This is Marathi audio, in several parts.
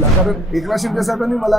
घेतला कारण एकनाथ शिंदे साहेबांनी मला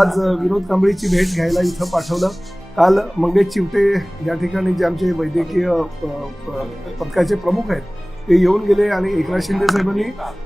आज विनोद कांबळीची भेट घ्यायला इथं पाठवलं. काल मंगेश चिवटे या ठिकाणी जे आमचे वैद्यकीय प- पथकाचे प्रमुख आहेत ते येऊन गेले आणि एकनाथ शिंदे साहेबांनी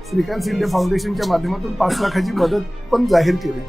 श्रीकांत शिंदे फाउंडेशनच्या माध्यमातून पाच लाखाची मदत पण जाहीर केली.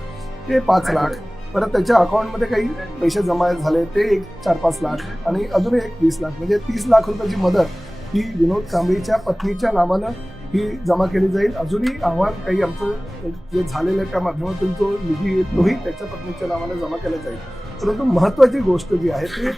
ते पाच लाख. परत त्याच्या अकाउंटमध्ये काही पैसे जमा झाले ते एक चार पाच लाख आणि अजून एक वीस लाख. म्हणजे तीस लाख रुपयाची मदत ही विनोद कांबळीच्या पत्नीच्या नावानं ही जमा केली जाईल. अजूनही आव्हान काही आमचं जे झालेलं आहे त्या माध्यमातून जो निधी तोही त्याच्या पत्नीच्या नावाने जमा केला जाईल. परंतु महत्वाची गोष्ट जी आहे ती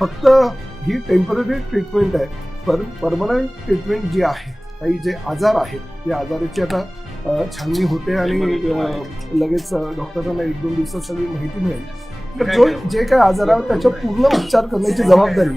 फक्त ही टेंपररी ट्रीटमेंट आहे पर परमनंट ट्रीटमेंट जी आहे काही जे आजार आहेत या आजाराची आता छाननी होते आणि लगेच डॉक्टरांना एक दोन दिवसात सगळी माहिती मिळेल. तर जो जे काय आजार आहे त्याच्या पूर्ण उपचार करण्याची जबाबदारी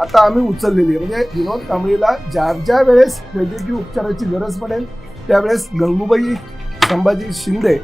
आता आम्ही उचललेली आहे. म्हणजे विनोद कांबळीला ज्या ज्या वेळेस वैद्यकीय उपचाराची गरज पडेल त्यावेळेस गंगूबाई संभाजी शिंदे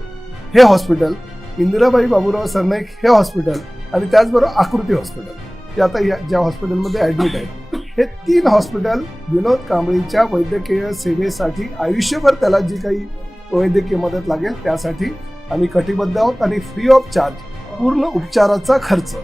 हे हॉस्पिटल इंदिराबाई बाबूराव सरनाईक हे हॉस्पिटल आणि त्याचबरोबर आकृती हॉस्पिटल. ते आता या ज्या हॉस्पिटलमध्ये ॲडमिट आहे हे तीन हॉस्पिटल विनोद कांबळीच्या वैद्यकीय सेवेसाठी आयुष्यभर त्याला जी काही वैद्यकीय मदत लागेल त्यासाठी आम्ही कटिबद्ध आहोत आणि फ्री ऑफ चार्ज पूर्ण उपचाराचा खर्च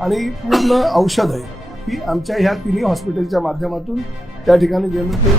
आणि पूर्ण औषध आहे ही आमच्या ह्या तिन्ही हॉस्पिटलच्या माध्यमातून त्या ठिकाणी देणं ते